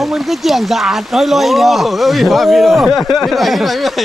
ผมมันก็เจียงสะอาดลอยๆเนาะเฮ้ยว่ามีหน่อยมีหน่อยมีหน่อยมีหน่อย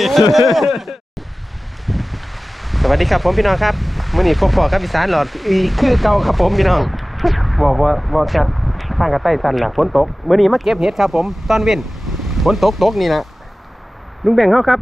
สวัสดีครับผมพี่น้องครับมื่อนี้พบปอกับอีสานหลอดอีคือเก่าครับผมพี่น้องบอกว่าบอกจัดทางกระใต้สันล่ะฝนตกมื่อนี้มาเก็บเห็ดครับ ผมตอนเว้นฝนตกตกนี่นะลุงแบ่งเขาครับ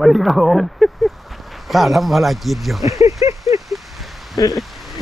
วันนี้ครับผมข้าทำภารกิจอยู่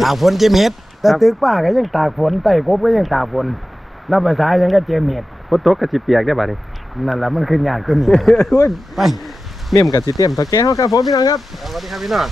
ตากฝนเจมเห็ด แต่ตึกป้าก็ยังตากฝนไต่กบก็ยังตากฝนนับภาษายังก็เจมเห็ดฝนตกกับสิเปียกได้บ่นี่นั่นแหละมันขึ้นยากขึ้นนี่โอ้ยไปเมี่ยมกับสิเต็มเท่าแก่เขาครับผมพี่น้องครับสวัสดีครับพี่น้อง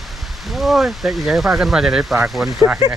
โอ้ยแต่อีกไงพากันมาจะได้ปากคนตายไง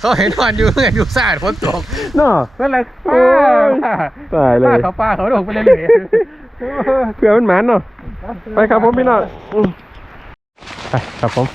เขาเห็นนอนอยู่ไงอยู่ซ่าฝนตกเนาะนั่นแหละโอ้ยตายเลยป้าเขาป้าเขาลงไปเลยเลยเผื่อมันหมานเนาะไปครับผมพี่น้องอืมไปครับผม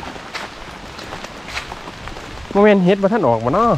โมเมนเฮ็ดมาท่านออกมาเนาะ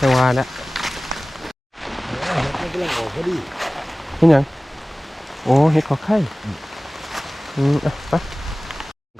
จังหวะแล้วมันกำลังออกพอดี นยังโอ้เฮ็ดขอไข่อืมอะไป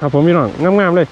ครับผมพี่น้องงามๆเลย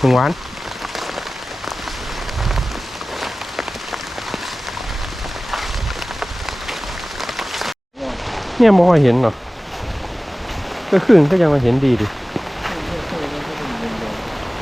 ถึงหวานเนี่ยมองเห็นเนาะก็คืนก็ยังมาเห็นดีดิ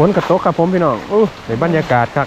นกระตกครับผมพี่น้องโอ้ในบรรยากาศครับ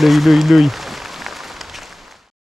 ลุยลุยลุย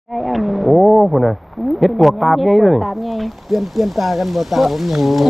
ได้เอานี่โอ้คุณน่ะเฮ็ดปวกตาบใหญ่ด้วยนี่เฮ็ดปวกตาบใหญ่เปลี่ยนเปลี่ยนตากันบ่ตาผมใหญ่โอ้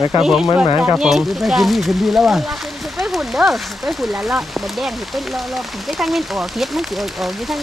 นะครับผมมันหมานครับผมไปขึ้นนี่ขึ้นนี่แล้วว่ะเวลาขึ้นขึ้นไปหุ่นเด้อขึ้นไปหุ่นละเลาะบดแดงขึ้นไปเลาะเลาะขึ้นไปทางเล่นออกเฮ็ดมันสิออกออกอยู่ทาง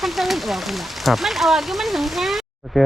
ทางตะวันออกพุ่นล่ะครับมันออกอยู่มันถึงแค่โอเค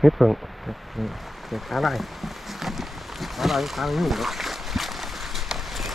เฮ็ดเพิ่ง อะไรอะไรทางนี้เหรอ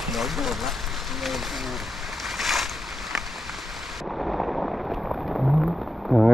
เดี๋ยวโดนละอย่างไง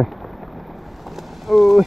โอ้ย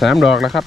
สามดอกแล้วครับ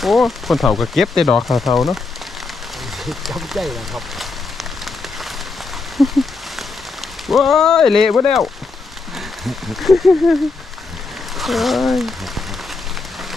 โอ้คนเฒ่าก็เก็บแต่ดอกเฒ่าๆเนาะจำใจนะครับว้ายเละหมดแล้วเฮ้ย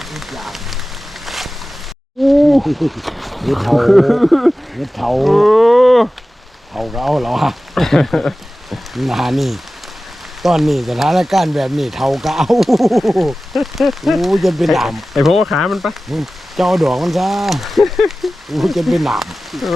เฮ็ดเถาเฮ็ดเถาโอ้เถาก็เอาแล้วอะนานี่ ตอนนี้สถานการณ์แบบนี้เถาก็เอาอู้จนเป็นหนามไอพวกขามันปะ เจ้าดอกมันซะอู้จนเป็นหนามเอ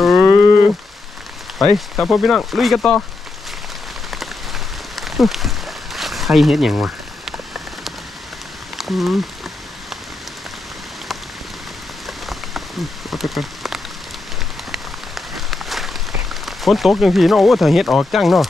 อไปครับพ่อพี่น้องลุยกันต่อใครเห็นอย่างวะอืมอืมเอาไปก่อนฝนตกจังทีเนาะโอ้ถ้าเห็ดออกจังเนาะ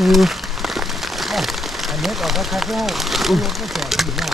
อืม อันนี้ออกก็คักแล้วอู้ก็แสบผิดมาก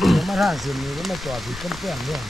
นี่มาทางเส้นนี้ก็มาจอดผิดกันแป้งเรื่อง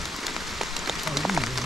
เอาดีเลย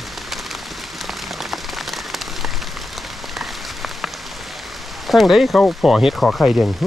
ทั้งใดเขาปอเห็ดขอไข่เด่นหึ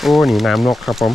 โอ้ นี่น้ำนกครับผม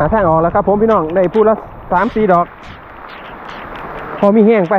หาทางออกแล้วครับผมพี่น้องได้พูดละสามสี่ดอก พอมีแห้งไป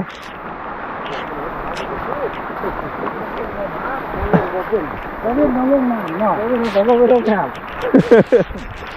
แล้วเล่นน้องเล่นน้ำเนาะแล้วเล่นเขาก็ไม่ต้องถาม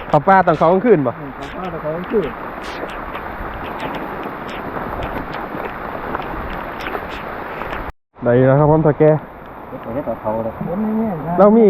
เขาป้าตอนเขากลางคืนป่ะเขาแต่เขาคือได้แล้วครับผมตะแกเฮ็ดเอาเขาเลยมันไม่แห้งนะเรามี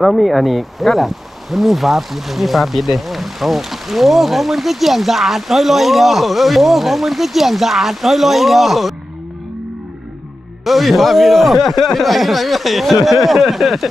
เรามีอันนี้เฮ้ยล่ะ มันมีฝาปิดมีฟ้าปิดเด้เขาโอ้ของมันก็เจียงสะอาดน้อยลอยเนาะโอ้ของมันก็เจียงสะอาดน้อยลอยเนาะเฮ้ยว่าพี่หน่อยพี่หน่อยพี่หน่อยพี่หน่อย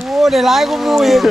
โอ้ได้หลายก็มูอีก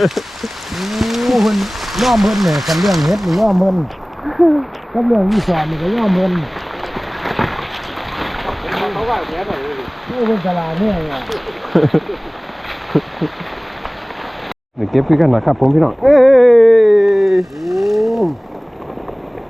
โอ้เพิ่นย่อมเพิ่นเนี่ยกันเรื่องเฮ็ดนี่ย่อมเพิ่นกับเรื่องวิสอนนี่ก็ย่อมเพิ่นเขาว่าแค่ไหนโอ้เพิ่นฉลาดเนี่ยไง เดี๋ยวเก็บคือกันนะครับผมพี่น้องเอ้ย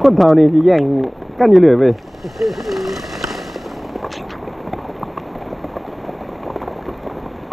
คนเท่านี้ที่แย่งกันอยู่เลยเว้ย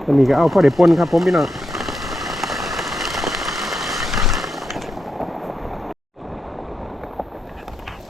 อันนี้ก็เอาพ่อเด็ปนครับผมพี่น้อง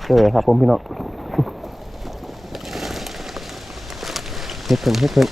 เจอครับผมพี่น้องเฮ็ดเพิ่นเฮ็ดเพิ่น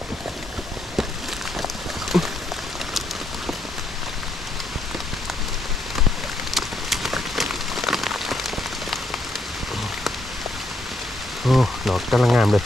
โอ้ดอกกำลังงามเลย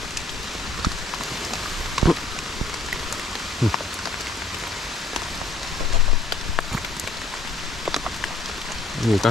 นี่ก็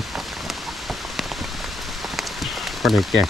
ก็เด็กแก่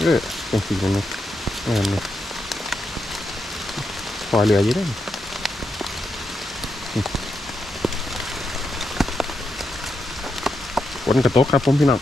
เออเป็นสิ่งนี้งามเลยพอเหลืออยู่ได้ ฝนกระตกครับผมพี่น้อง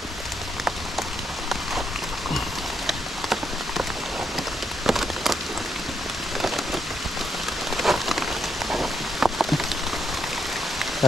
ไป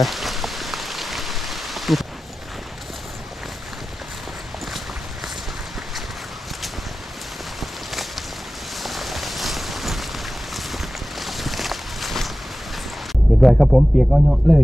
เรียบร้อยครับผมเปียกเอาเนาะเลย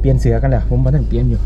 เปลี่ยนเสือกันแหล้วผมมาตั้งเปลี่ยนอยู่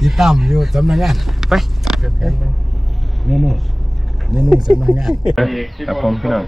ติดตามอยู่สำนักงานไปเมนูเมนูสำนักงานครับผมพี่น้อง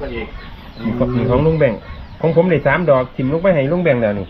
มีของมีของลุงแบ่งของผมได้สามดอกทิมลงไปให้ลุงแบ่งแล้วนี่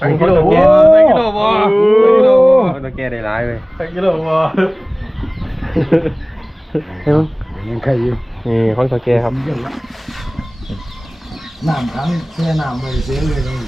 ตั้งกิโลโอ้แกตั้งกิโลบ่ตั้งกิโลบ่ตัวแกได้ร้ายเลยตั้งกิโลบ่เฮ้ยยังใครอยู่นี่ของตัวแกครับน้ำทั้งแช่น้ำเลยเสียเลยตรงนี้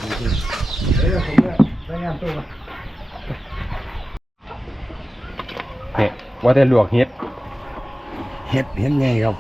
เดี๋ยวผมเนี่ยรายงานตัวมา เนี่ยว่าแต่ลวกเฮ็ด เฮ็ดเห็นไงครับ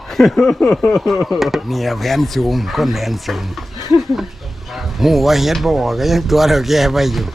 เนี่ยแผนสูงคนแผนสูงหูว่าเฮ็ดบ่ออกก็ยังตัวเท่าแก่ไปอยู่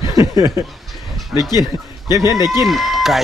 ได้กินเก็บเฮ็ดได้กิน ไก่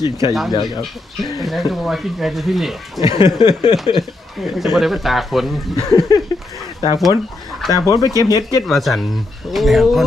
กินไก่อีกแล้วครับแล้วก็มาคิดไงจะที่นี่จะบ่ได้ไปตากฝนตากฝนตากฝนไปเก็บเฮ็ดเก็บว่าสันเนี่ยคน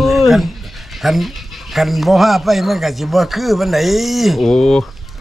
คัน คันคันบ่พาไปมันก็สิบ่คือปานไหนโอ้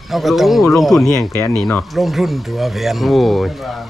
เราก็ต้องโอ้ลงทุนแห้งแผนนี่เนาะลงทุนตัวแผนโอ้ย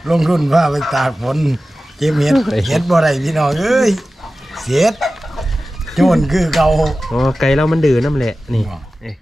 ลงทุนพาไปตากฝนเก็บเห็ดเห็ดบ่ได้พี่น้องเอ้ยเสียดโจนคือเก่าอ๋อไก่เรามันดื้อน้ำแหละนี่อ๋อเอ้ย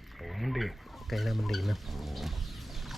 ไก่เรามันดื้อนะ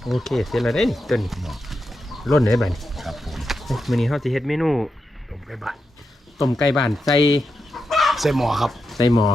โอเคเสร็จแล้วได้นี่ตัวนี้ร่นได้บ่นี่ครับผมเอ้ยมื้อนี้เฮาจะเฮ็ดเมนูต้มไก่บ้านต้มไก่บ้านใส่ใส่หม้อครับใส่หม้อ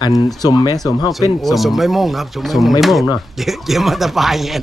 ออันสมแม่สมเฮาเป็นโอ้สมใบม่วงครับสมสมใบม่วงเนาะเดี๋ยวเดี๋ยวมาแตะปลายเห็น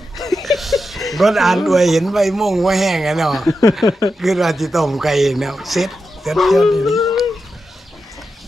รถอ่านด้วยเห็นใบม่วงว่าแห้งอะเนาะคือว่าสิต้มไก่เนาะเสร็จเสร็จเยอะดี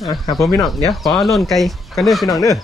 อะครับผมพี่น้องเดี๋ยวขอล่นไก่กันเด้อพี่น้องเด้อ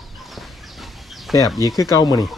แซ่บอีกคือเก่ามื้อนี้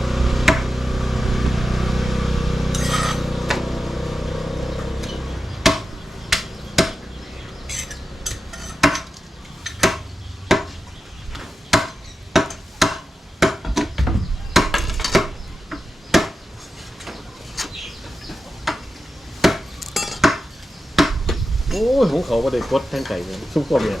โอ้ยของเขาบ่ได้กดทั้งไก่เลยซุปก้มเนี่ย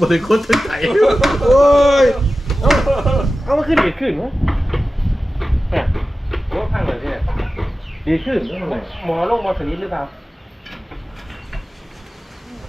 บ่ได้กดทั้งไก่โอ้ยเอาเอามาขึ้นดีขึ้นวะเนี่ยโอ้พังเลยเนี่ยดีขึ้นแล้วทำไมหมอลงมาสนิทหรือเปล่า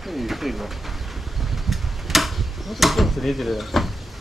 ขึ้นขึ้นมารู้สึกสนิทจังเลย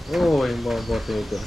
โอ้ยบ่บ่เจอตัว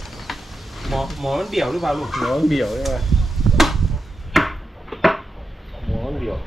หมอหมอมันเบี่ยวหรือเปล่าลูกหมอเบี่ยวใช่ไหมหมอเบี่ยว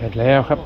เสร็จแล้วครับ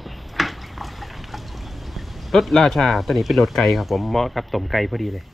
รถราชาตัวนี้เป็นรถไก่ครับ ผมเหมาะกับต้มไก่พอดีเลย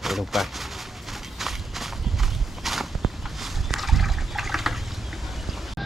ใส่ลงไป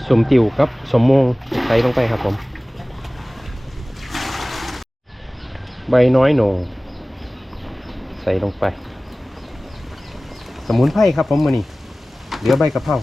สมติวกับสมมงใส่ลงไปครับผม ใบน้อยโหนงใส่ลงไป สมุนไพรครับผมมือนี่เหลือใบกะเพรา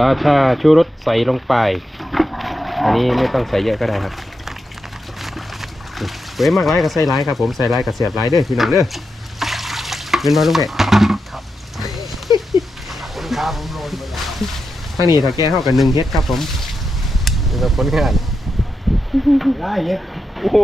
ราชาชูรสใส่ลงไป อันนี้ไม่ต้องใส่เยอะก็ได้ครับเว้ยมากร้ายก็ใส่ร้ายครับผมใส่ร้ายกับเสียบร้ายเด้อพี่น้องเด้อเป็นมาลุงแม่ขาผมโรยไปแล้วทางนี้ถ้าแก้เข้ากันหนึ่งเฮ็ดครับผมนี่เราผลงานได้เย็ดโอ้โห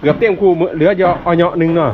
เกือบเต็มคูมือเหลือเยอะเอาเยอะหนึ่งเนาะ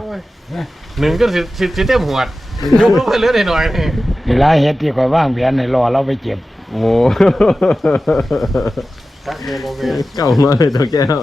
หนึ่งก็สิสิสิเต็มหัวดยกลูกไปเหลือหน่อยๆนี่เวลาเฮ็ดที่ข่อยว่างแผนให้รอเราไปเจ็บโอ้ โหชักเมโมเมเก่ามาเลยตัวแก้ว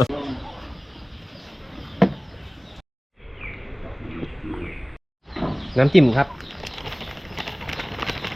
น้ำจิ้มครับ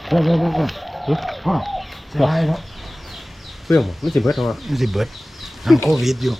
พ่อพ่อพ่อพ่อพ่อสบายเนาะเปรี้ยวมั้สิเบิดหรอมันสิเบิดทางโควิดอยู่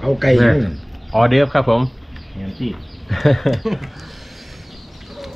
เอาไก่ด้วยนั่น ออเดิร์ฟครับผม เงี้ยที่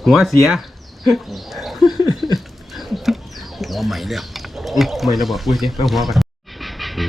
หัวเสีย หัวใหม่แล้วอุ๊ยไม่ระบอกอุ้ยเดี๋ยวไปหัวกัน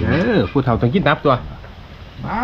เออผู้เฒ่าต้องกินนับตัวมา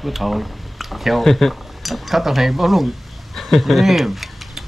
ผู้เฒ่าเขียวเขาต้องให้บ่ลุงนี่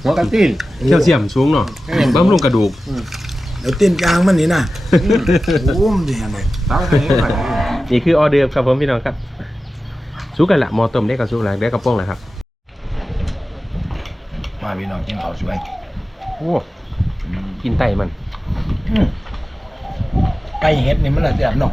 หัวกะตีนเที่ยวเสียมสูงเนาะบำรุงกระดูกเดี๋ยวตีนกลางมันนี่นะโอ้มันดีอะไรตั้งให้หน่อยนี่คือออเดิร์ฟครับผมพี่น้องครับสู้กันละหมอต้มได้กับสู้แล้วได้กับโป้งแหละครับมาพี่น้องกินข้าวสวยโอ้กินไตมัน ไก่เฮ็ดนี่มันละแซ่บเนาะ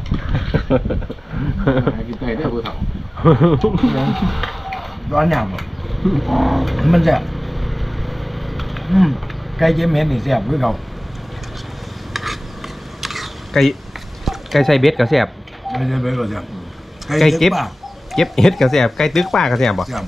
กินไก่ได้ผู้เฒ่าร้อนยามบ่มันแซ่บอืมไก่เจ็มเฮ็ดนี่แซ่บคือเก่าไก่ไก่ใส่เบ็ดกับแสบไม่ใช่เบิดก็แซ่บไก่เก็บปลาเก็บเฮ็ดกับแสบไก่ตึกป้ากับแสบบ่แซ่บ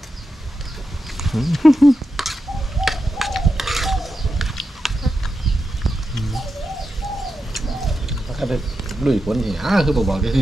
ก็ได้ลุยผลนี่อ่าคือบ่บอกได้สิ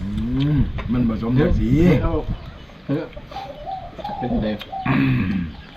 อืมมันผสมจักสี เอาเฮ้ยเป็นไง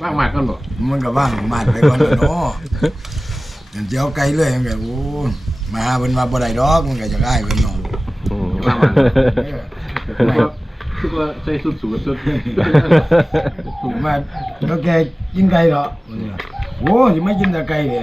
ว่างมากกันบ่มันก็ว่างมาดไปก่อนเนาะเดี๋ยวสิเอาไก่เลยมันก็โอ้มาหาเพิ่นว่าบ่ได้ดอกมันก็จะได้เพิ่นเนาะอืมคือว่าใส่สุดสูดสุดถูกมาแล้วแกกินไก่เหรอโอ้ยไม่กินแต่ไก่เลย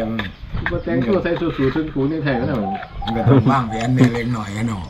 มันว่แต่งตัวใส่สุดสูดสุดกูนี่แท้ก็ได้เหมันก็ต้องว่างแผนเล็กๆหน่อยกันเนาะ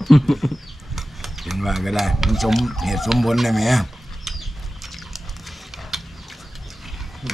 เห็นว่าก็ได้ มันสมเหตุสมผลได้ไหม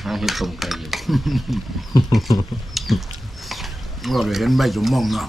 หาเห็ดต้มไก่อยู่ว่าไปเห็นใบสมมองเนาะ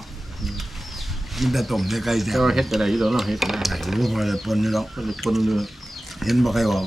กินแต่ต้มแต่ไก่แซ่แต่บว่าเห็ดอะไรอยู่แล้วเนาะเห็ดอะไรไก่รู้พอจะปนอยู่แล้วมันปนเนื้อเห็นบ่ใครออก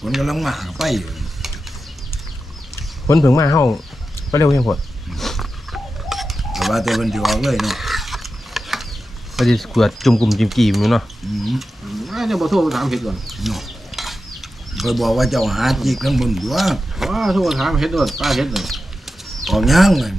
ผลกำลังมาไปอยู่คนถึงมาเฮาก็เร็วเพียงพดแต่ ว่าแต่มันจะออกเลยเนาะก็สิขวดจุ่มกลุ่มจิ้มกีมอยู่เนาะอืมอ่าจะบ่โทรถามเห็ดก่อนเนาะเคยบอกว่าเจ้าหาจิกทั้งบนอยู่ว่าว้าโทรถามเห็ดด้วยป้าเห็ดเลยออกย่างเลย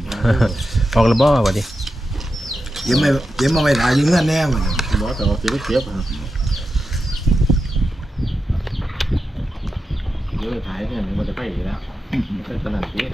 ออกระบ่ว่าดิเดี๋ยวไม่เดี๋ยวมาไปถ่ายอยืงเงินแน่มันบอกแต่ว่าเสียเสียบเยอะถ่ายเนี่ยมันจะไปอยู่แล้วเป็นขนาดนี้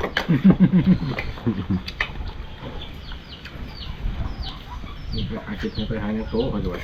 นี่ไปหาเก็บไปหาในโต๊ะเขาอยู่ว่า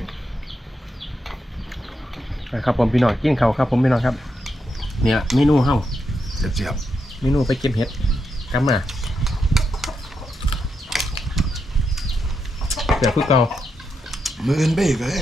ครับผมพี่น้องกินข้าวครับ ผมพี่น้องครับ เนี่ยเมนูเฮาเสียบเมนูไปเก็บเห็ดกลับมาเสือพึ่งเก่าๆมืออื่นไปอีกเลย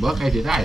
บอกใครสิได้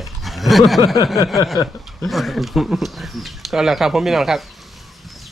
ก็แล้วครับผมพี่น้องครับค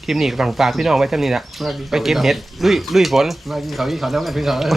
ลิปนี้ก็ต้องฝากพี่น้องไว้เท่านี้ละไปเก็บเห็ดลุยลุยฝนมากินเขาที่เขาแล้วกันพี่เขาแล้ว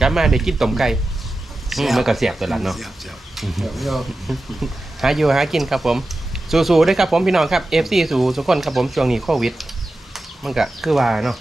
กลับมาได้กินต้มไก่อืมมันก็เสียบตัวละเนาะเสียบเสียบหาอยู่หากินครับผม สู้ๆด้วยครับผมพี่น้องครับ FC สู้ทุกคนครับผมช่วงนี้โควิด มันก็คือว่าเนาะ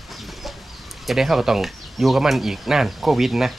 จะได้เข้าก็ต้องอยู่กับมันอีกนานโควิดนะ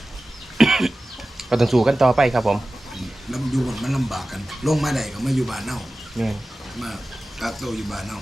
ก็ต้องสู้กันต่อไปครับผมแล้วอยู่บนมันลำบากกัน ลงมาได้ก็มาอยู่บ้านเน่าแม่นมา กักตัวอยู่บ้านเน่า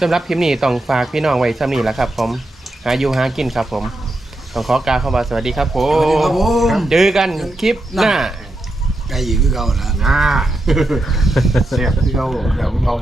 สำหรับคลิปนี้ต้องฝากพี่น้องไว้ซ้ำนี้แหละครับ ผมหาอยู่หากินครับ ผม ต้องขอกล่าวเข้ามาสวัสดีครับผสวัสดีมครับผมเจอกันคลิปหน้า ไก่อีกคือเก่าละอ่าเสียบที่เขาเดี๋ยวเขา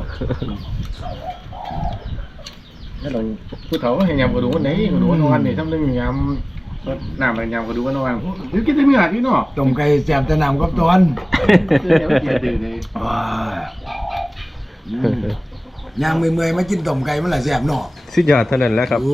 นี่เราผู้เฒ่าเห็นยามกระดูกวันไหนกระดูกวันวันนี่ทำได้มียามน้ำอะไรยามกระดูกวันวันหรือกินได้เนื้อที่เนาะต้มไก่แซ่บแต่น้ำกับตอนเดี๋ยวเดี๋ยวเดี๋ยวเดี๋ยวว้า ยอืมย่างเมื่อยๆมากินต้มไก่มันละแซ่บเนาะสุดยอดเท่านั้นแหล้วครับ โอ้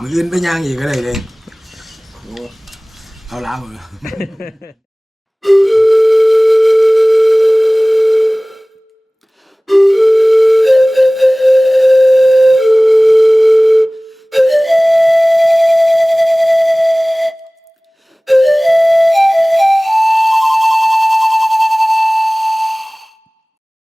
มื้ออื่นไปย่างอีกก็ได้เลยโอ้เอาล้างมือ